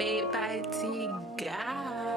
Made by T God.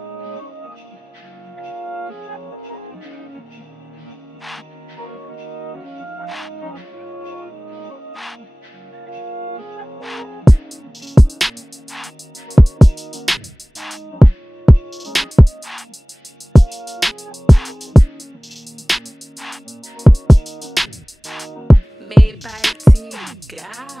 Yeah.